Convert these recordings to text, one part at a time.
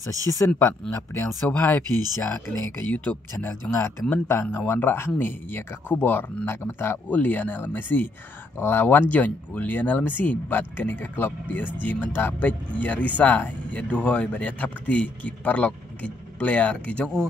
sa season 4 nga pediang sobhai phi sha kene ka youtube channel junga te menta nga wan ra hang ni ya ka khubor na ka mata Lionel Messi. Lawan jon Lionel Messi bat kene ka klub PSG menta pej ya risa ya duhoi badia thapkti ki parlok ki player ki jong u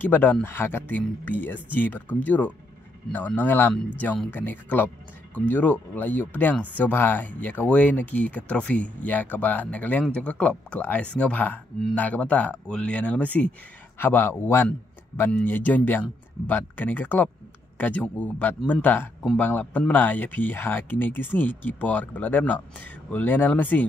ki badon haka tim PSG bat kum juru. Na nongelam jong kene ka klub kum juru layu pedang sobha ya ka we na ka trophy ya ka ba na ka leng jong ka ais ngabha na ka mata Lionel Messi haba wan ban ye jon biang bat kani ka club ka jong u bat menta kumbang la pen mena ya phi ha kini kisngi ki por ka dem no Lionel Messi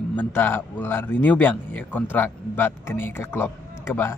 menta ular renew biang ya kontrak bat kani ka club ka ba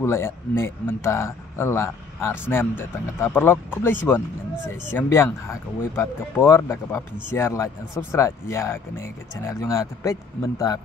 ula ne menta la Arsenal datang ke perlok kublai sibon. Dan saya siambiang ha ke wepat ke por da ke papin share like and subscribe. Ya kene ke channel junga tepet menta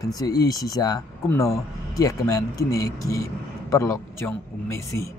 pensi i sisa kumno kia kemen kini ki perlok jong Messi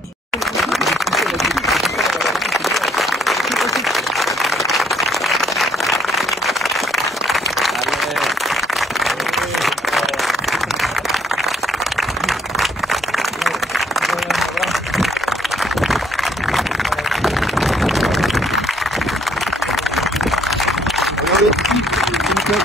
Thank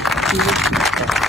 you.